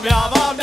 Blah, blah,